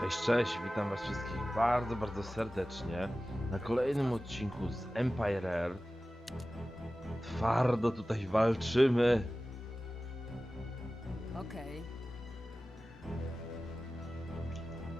Cześć, cześć, witam was wszystkich bardzo, bardzo serdecznie na kolejnym odcinku z Empire Earth. Twardo tutaj walczymy. Okej.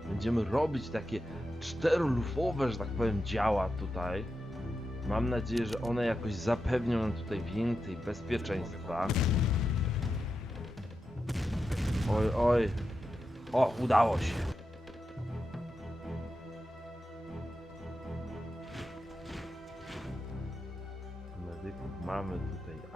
Będziemy robić takie czterolufowe, że tak powiem, działa tutaj. Mam nadzieję, że one jakoś zapewnią nam tutaj więcej bezpieczeństwa. Oj, oj. O, udało się.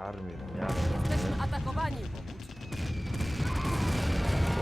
Armię miarę. Jesteśmy atakowani.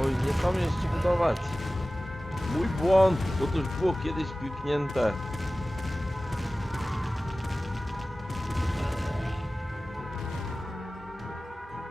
Oj, nie powinieneś ci budować. Mój błąd, bo to już było kiedyś kliknięte.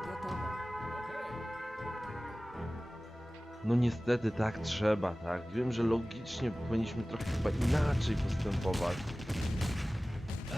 Gotowe. No niestety tak trzeba, tak? Wiem, że logicznie powinniśmy trochę chyba inaczej postępować.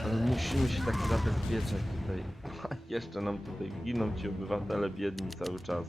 Ale musimy się tak zabezpieczać tutaj. Jeszcze nam tutaj giną ci obywatele biedni cały czas.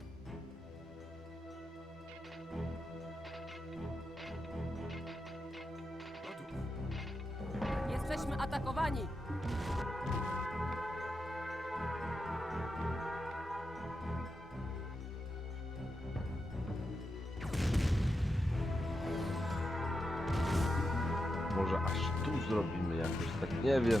Aż tu zrobimy jakoś, tak nie wiem.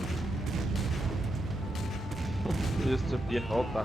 Tu jeszcze piechota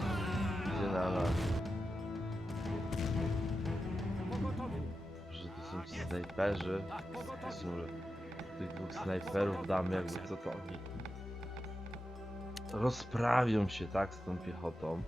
idzie na nas. Że to są snajperzy. Właśnie może tych dwóch snajperów damy, jakby co to oni rozprawią się, tak, z tą piechotą.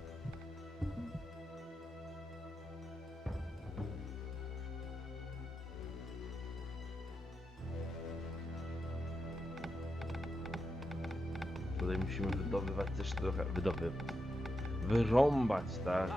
Tutaj musimy wydobywać też trochę, wydobywać, wyrąbać, tak?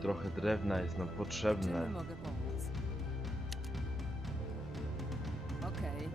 Trochę drewna jest nam potrzebne. Czym mogę pomóc? Okej.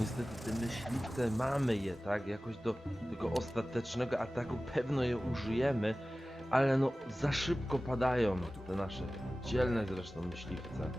Niestety te myśliwce mamy je, tak? Jakoś do tego ostatecznego ataku pewno je użyjemy, ale no za szybko padają te nasze dzielne zresztą myśliwce.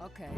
Okej.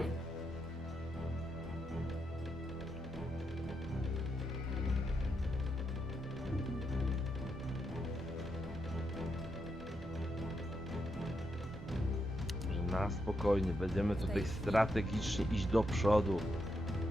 Że na spokojnie będziemy tutaj strategicznie iść do przodu.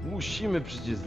Musimy przecież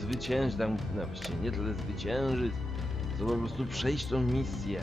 zwyciężyć, tam, no właściwie nie tyle zwyciężyć, co po prostu przejść tą misję.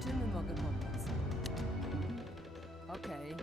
W czym mogę pomóc? Okej.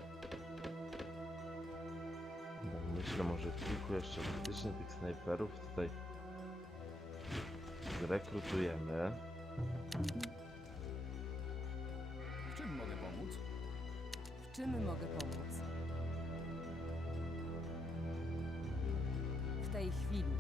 No, Myślę, może kilku jeszcze faktycznie tych snajperów tutaj zrekrutujemy. Czym mogę pomóc? W tej chwili.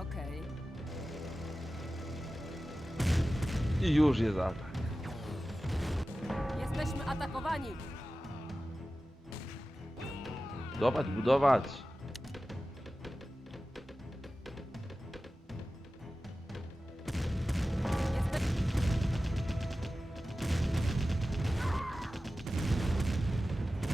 Okej. I już jest atak. Jesteśmy atakowani. Budować, budować!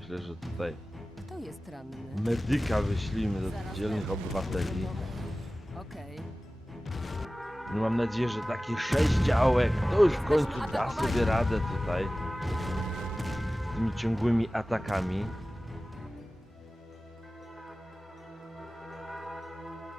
Myślę, że tutaj Kto jest ranny? medyka wyślimy do tych Zaraz dzielnych będę. obywateli. Okej. No mam nadzieję, że taki sześć działek to już w końcu da sobie radę tutaj z tymi ciągłymi atakami.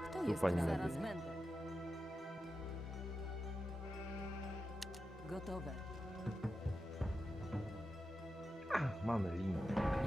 Kto jest pani ranny? medyk. Będę. Gotowe. Mamy linię.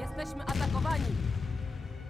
Jesteśmy atakowani!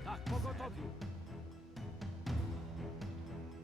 Tak, pogotowiu!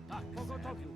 Tak, pogotowiu!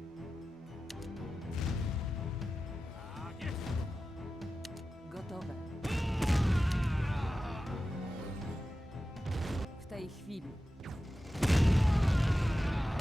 Tak jest! Gotowe. W tej chwili.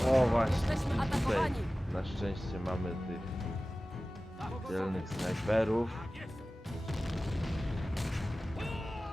O właśnie, Jesteśmy tutaj atakowani! na szczęście mamy tych Tak, dzielnych snajperów.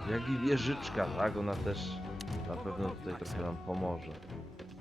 Jak i wieżyczka, tak? Ona też na pewno tutaj trochę nam pomoże.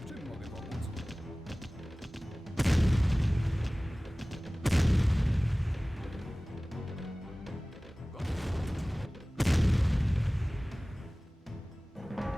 Czym mogę pomóc?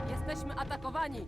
Jesteśmy atakowani.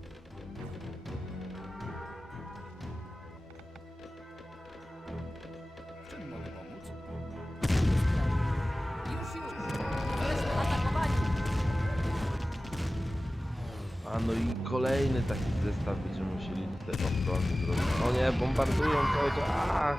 No i kolejny taki zestaw będziemy musieli tutaj ochrony zrobić. O nie, bombardują cały czas. A!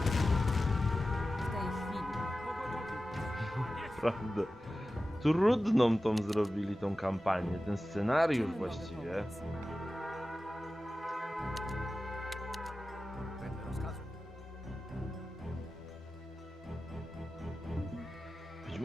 W tej chwili. Naprawdę. Trudną tą zrobili tą kampanię, ten scenariusz właściwie.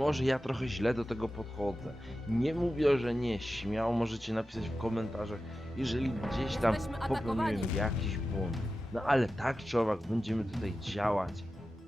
Może ja trochę źle do tego podchodzę. Nie mówię, że nie. Śmiało możecie napisać w komentarzach, jeżeli gdzieś tam popełniłem jakiś błąd. No ale tak czy owak będziemy tutaj działać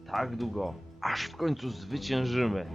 tak długo, aż w końcu zwyciężymy.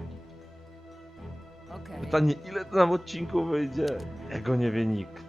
Okej. Pytanie, ile to nam odcinku wyjdzie? Tego nie wie nikt.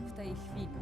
W tej chwili.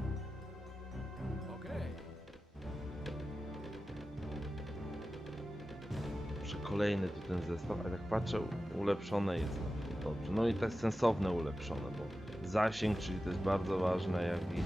Kolejny tu ten zestaw, a jak patrzę, ulepszone jest dobrze. No i te sensowne ulepszone, bo zasięg, czyli to jest bardzo ważne, jak i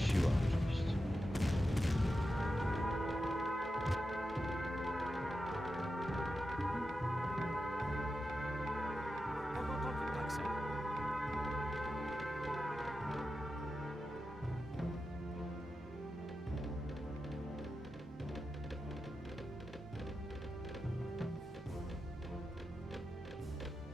siła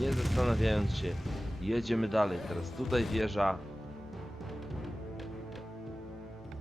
nie zastanawiając się, jedziemy dalej. Teraz tutaj wieża.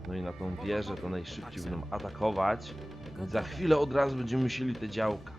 No i na tą wieżę to najszybciej będą atakować. Za chwilę od razu będziemy musieli te działka.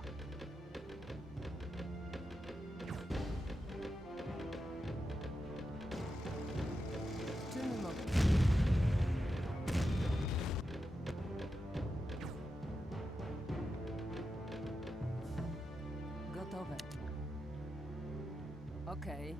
Okej.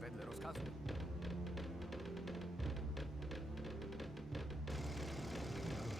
Wedle rozkazu.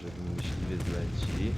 że ten myśliwiec leci.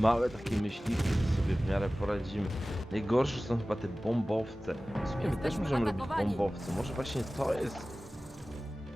Małe takie myśliwce to sobie w miarę poradzimy. Najgorsze są chyba te bombowce. W sumie my też Jesteśmy możemy robić atakowani. bombowce. Może właśnie to jest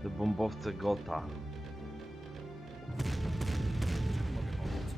te bombowce Gota. Mogę pomóc?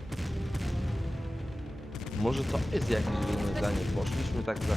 Może to jest jakieś rozwiązanie. Poszliśmy tak za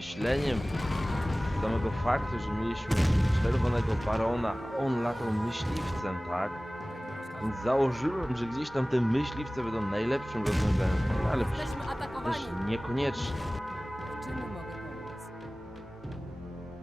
myśleniem samego faktu, że mieliśmy czerwonego barona, a on latał myśliwcem, tak? Więc założyłem, że gdzieś tam te myśliwce będą najlepszym rozwiązaniem. No, ale przecież też niekoniecznie. Czym mogę pomóc?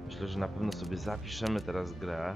Myślę, że na pewno sobie zapiszemy teraz grę.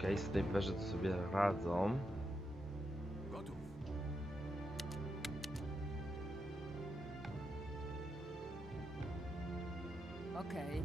Okej, snajperzy to sobie radzą. Gotów. Okej.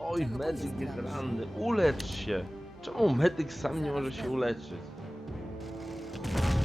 Oj, Czego medyk jest ranny, ulecz się! Czemu medyk sam nie może się uleczyć?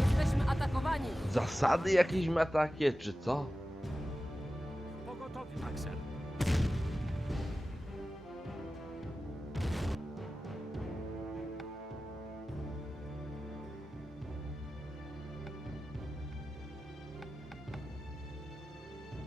Jesteśmy atakowani. Zasady jakieś ma takie, czy co?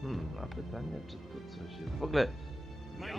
Hmm, a pytanie, czy to coś jest? W ogóle,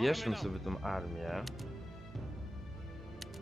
bierzmy sobie tą armię.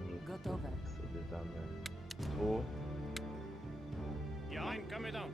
Może Gotowe. tak sobie damy tu. Ja, ein coming down.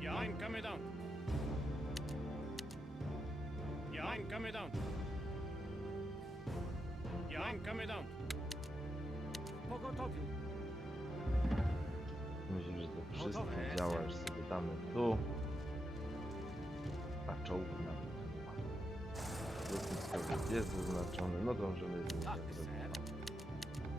Ja, ein coming down. Ja, I'm coming down. Ja, I'm coming down. Pogotowiu. Myślę, że to wszystko działa, już sobie damy tu. Czołg ma. Lotniskowiec jest zaznaczony, no dążymy z nim Tak, tak zrobić.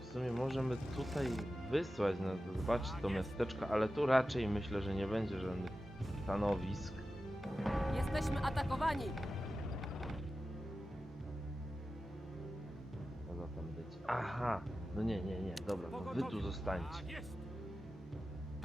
W sumie możemy tutaj wysłać, no, zobaczyć to miasteczko, ale tu raczej myślę, że nie będzie żadnych stanowisk. Jesteśmy atakowani! Mogą tam być. Aha! No nie, nie, nie, dobra, to wy tu zostańcie.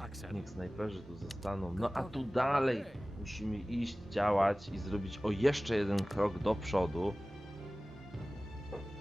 Jest. Tak. Niech snajperzy tu zostaną. No a tu dalej musimy iść, działać i zrobić o jeszcze jeden krok do przodu.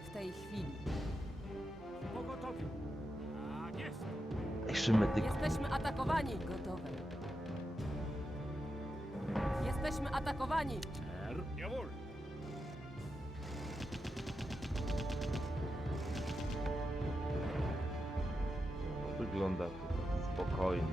W tej chwili. Pogotowiu. Tak jest. Jeszcze medyków. Jesteśmy atakowani! Gotowe. Jesteśmy atakowani! Ser. Jawohl. Wygląda to spokojnie.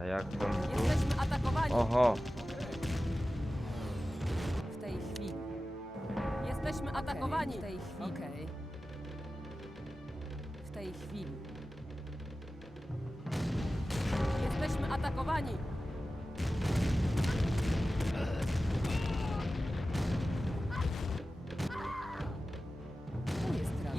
A jak tam tu? Jesteśmy atakowani! Oho! W tej chwili. Jesteśmy atakowani! W tej chwili. W tej chwili. Jesteśmy atakowani!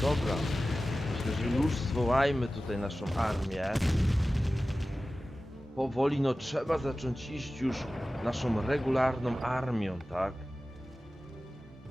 Dobra. Myślę, że już zwołajmy tutaj naszą armię. Powoli, no trzeba zacząć iść już naszą regularną armią, tak?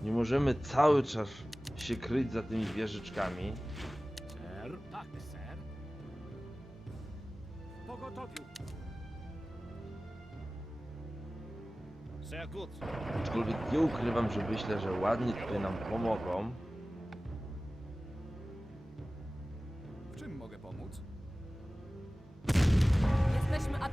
Nie możemy cały czas się kryć za tymi wieżyczkami. Ser. Tak, ser. Pogotowiu. Gut. Aczkolwiek nie ukrywam, że myślę, że ładnie tutaj nam pomogą.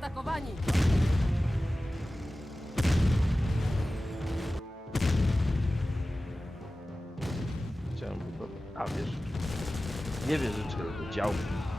Atakowani! Chciałem. A wiesz... Nie wieżyczkę, tylko działki.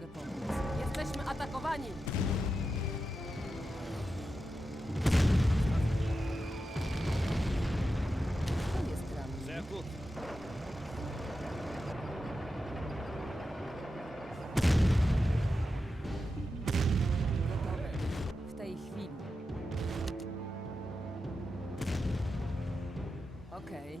Okej.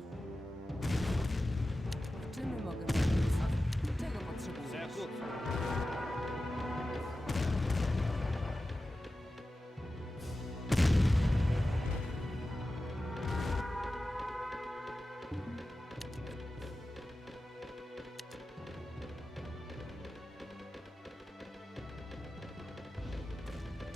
Czym mogę? Czego potrzebujesz? gut.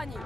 Atakowani!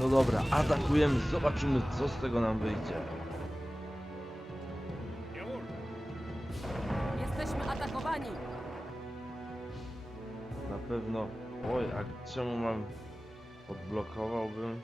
No dobra, atakujemy, zobaczymy co z tego nam wyjdzie. Jesteśmy atakowani! Na pewno... Oj, a czemu mam... Odblokowałbym...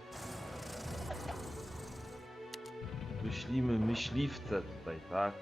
Wyślimy myśliwce tutaj, tak?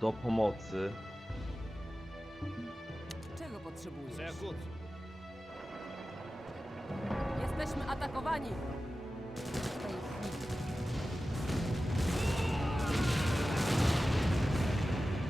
Do pomocy. Potrzebujesz? Sehr gut. Jesteśmy atakowani! W tej chwili.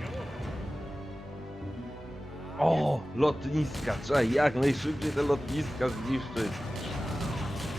Jawohl. O! Lotniska! Trzeba jak najszybciej te lotniska zniszczyć.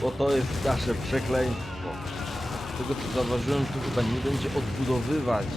Bo to jest nasze przekleństwo. Z tego co zauważyłem, tu chyba nie będzie odbudowywać.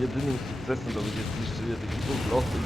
Jedynym sukcesem to będzie zniszczenie tych dwóch lotów.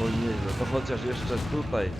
O nie, no to chociaż jeszcze tutaj.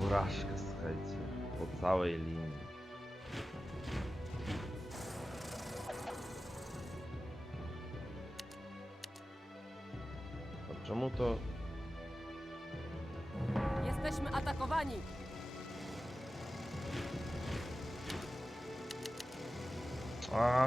Porażkę, słuchajcie, po całej linii. Czemu to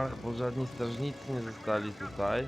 Ach, bo żadni strażnicy nie zostali tutaj.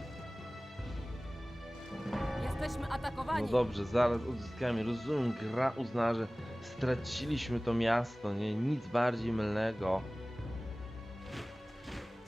Jesteśmy atakowani! No dobrze, zaraz odzyskamy. Rozumiem, gra uznała, że straciliśmy to miasto, nie? Nic bardziej mylnego.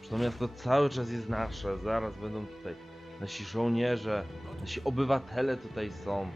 Że to miasto cały czas jest nasze. Zaraz będą tutaj nasi żołnierze, nasi obywatele tutaj są.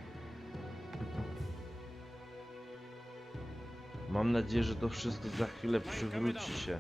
Mam nadzieję, że to wszystko za chwilę przywróci się.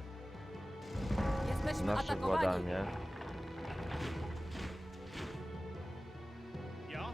Jesteśmy Nasze atakowani! władanie. Ja?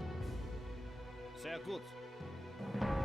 Sehr gut.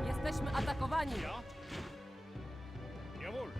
Jesteśmy atakowani! Ja? Jawohl.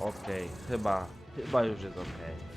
Okej, chyba, chyba już jest okej.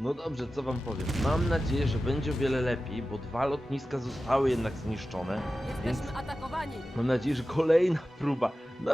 No dobrze, co wam powiem. Mam nadzieję, że będzie o wiele lepiej, bo dwa lotniska zostały jednak zniszczone. Więc Jesteśmy atakowani! mam nadzieję, że kolejna próba. No,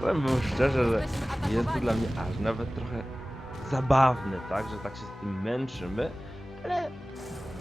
powiem wam szczerze, że jest to dla mnie aż nawet trochę zabawne, tak, że tak się z tym męczymy, ale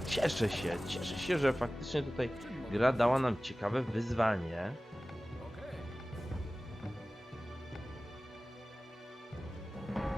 cieszę się, cieszę się, że faktycznie tutaj gra dała nam ciekawe wyzwanie.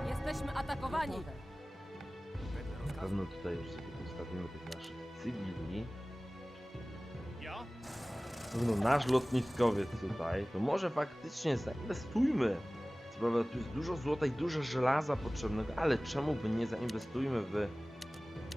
Jesteśmy atakowani! Pewno tutaj już sobie ustawimy tych naszych cywili. Pewno nasz lotniskowiec tutaj, to może faktycznie zainwestujmy. Co prawda tu jest dużo złota i dużo żelaza potrzebnego, ale czemu by nie zainwestujmy w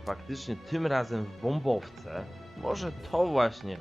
faktycznie tym razem w bombowce? Może to właśnie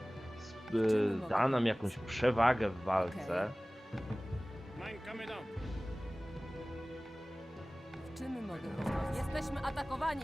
sp- e, da nam jakąś przewagę w walce. W czym mogę pomóc? Jesteśmy atakowani!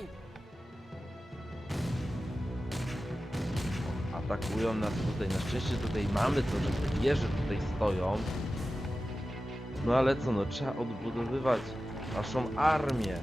Atakują nas tutaj. Na szczęście tutaj mamy to, że te wieże tutaj stoją. No ale co, no trzeba odbudowywać naszą armię.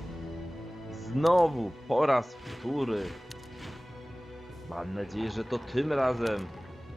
Znowu, po raz wtóry. Mam nadzieję, że to tym razem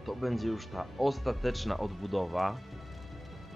to będzie już ta ostateczna odbudowa.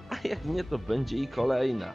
A jak nie, to będzie i kolejna.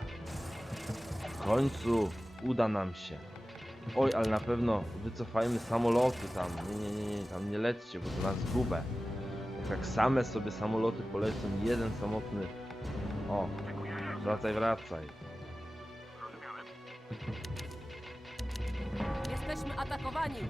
W końcu uda nam się. Oj, ale na pewno wycofajmy samoloty tam. Nie, nie, nie, nie, tam nie lećcie, bo to na zgubę. Jak tak same sobie samoloty polecą, jeden samotny... O, wracaj, wracaj. Jesteśmy atakowani!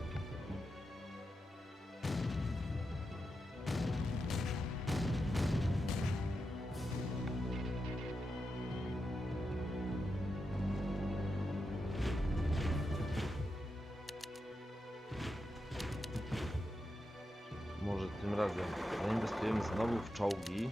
Czołgi.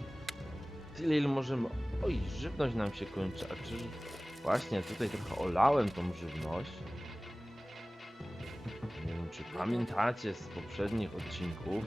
Tyle ile możemy... Oj, żywność nam się kończy, a czy... Właśnie, tutaj trochę olałem tą żywność. Nie wiem, czy pamiętacie z poprzednich odcinków,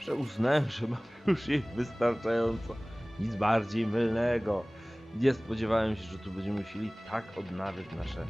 że uznałem, że mam już ich wystarczająco. Nic bardziej mylnego. Nie spodziewałem się, że tu będziemy musieli tak odnawiać nasze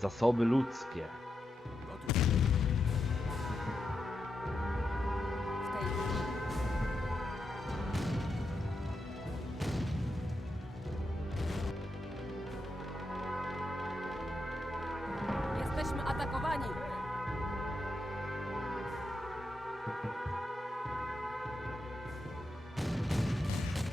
zasoby ludzkie.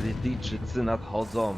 Brytyjczycy nadchodzą.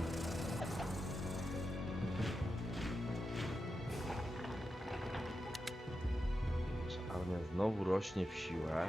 Armia znowu rośnie w siłę.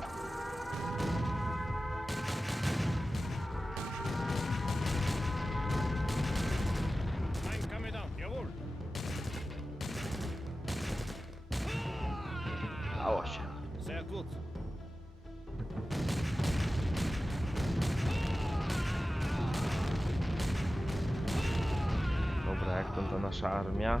Nasza armia.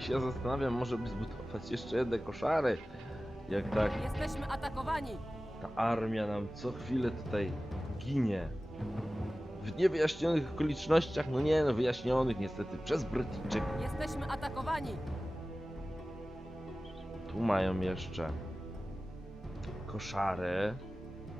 Się zastanawiam, może by zbudować jeszcze jedne koszary. Jak tak Jesteśmy atakowani! ta armia nam co chwilę tutaj ginie. W niewyjaśnionych okolicznościach, no nie no, wyjaśnionych niestety przez Brytyjczyków. Jesteśmy atakowani! Tu mają jeszcze koszary.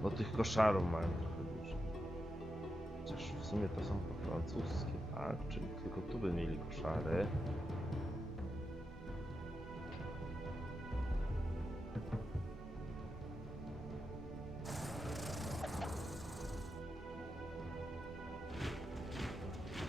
No tych koszarów mają trochę. Chociaż w sumie to są po francuskie, tak? Czyli tylko tu by mieli koszary.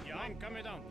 Ja, ein Kommandant.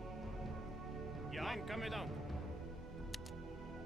Ja, ein Kommandant.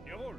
Jawohl.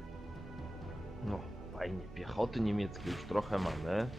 No, fajnie. Piechoty niemieckie już trochę mamy.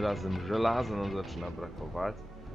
Razem żelaza nam zaczyna brakować.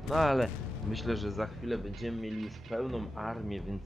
No ale myślę, że za chwilę będziemy mieli już pełną armię, więc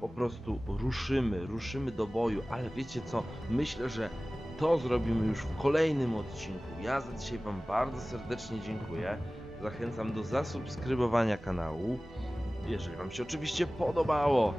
po prostu ruszymy, ruszymy do boju. Ale wiecie co? Myślę, że to zrobimy już w kolejnym odcinku. Ja za dzisiaj Wam bardzo serdecznie dziękuję. Zachęcam do zasubskrybowania kanału. Jeżeli Wam się oczywiście podobało,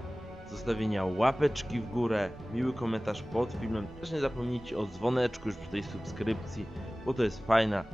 zostawienia łapeczki w górę, miły komentarz pod filmem. Też nie zapomnijcie o dzwoneczku już przy tej subskrypcji, bo to jest fajna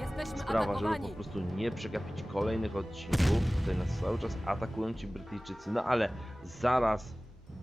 Jesteśmy sprawa, żeby po prostu nie przegapić kolejnych odcinków. Tutaj nas cały czas atakują ci Brytyjczycy, no ale zaraz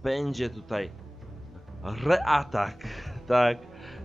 będzie tutaj reatak, tak?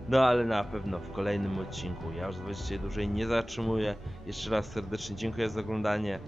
No ale na pewno w kolejnym odcinku. Ja już dzisiaj dłużej nie zatrzymuję. Jeszcze raz serdecznie dziękuję za oglądanie.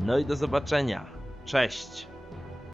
No i do zobaczenia. Cześć!